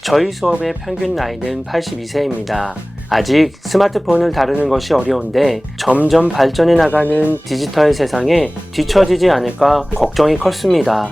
저희 수업의 평균 나이는 82세입니다. 아직 스마트폰을 다루는 것이 어려운데 점점 발전해 나가는 디지털 세상에 뒤처지지 않을까 걱정이 컸습니다.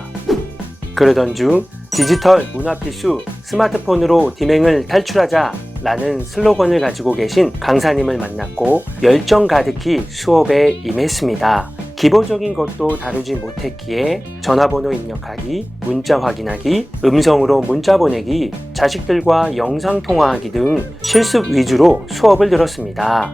그러던 중 디지털 문화 필수 스마트폰으로 디맹을 탈출하자 라는 슬로건을 가지고 계신 강사님을 만났고 열정 가득히 수업에 임했습니다. 기본적인 것도 다루지 못했기에 전화번호 입력하기, 문자 확인하기, 음성으로 문자 보내기, 자식들과 영상 통화하기 등 실습 위주로 수업을 들었습니다.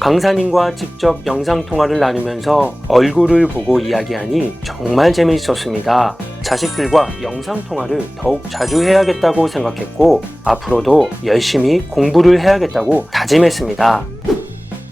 강사님과 직접 영상 통화를 나누면서 얼굴을 보고 이야기하니 정말 재미있었습니다. 자식들과 영상 통화를 더욱 자주 해야겠다고 생각했고 앞으로도 열심히 공부를 해야겠다고 다짐했습니다.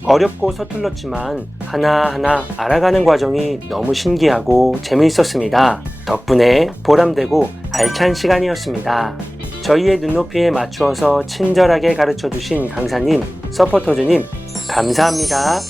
어렵고 서툴렀지만 하나하나 알아가는 과정이 너무 신기하고 재미있었습니다. 덕분에 보람되고 알찬 시간이었습니다. 저희의 눈높이에 맞추어서 친절하게 가르쳐 주신 강사님, 서포터즈님, 감사합니다.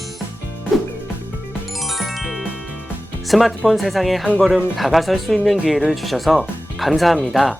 스마트폰 세상에 한 걸음 다가설 수 있는 기회를 주셔서 감사합니다.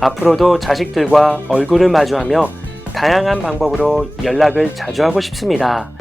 앞으로도 자식들과 얼굴을 마주하며 다양한 방법으로 연락을 자주 하고 싶습니다.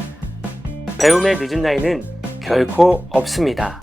배움의 늦은 나이는 결코 없습니다.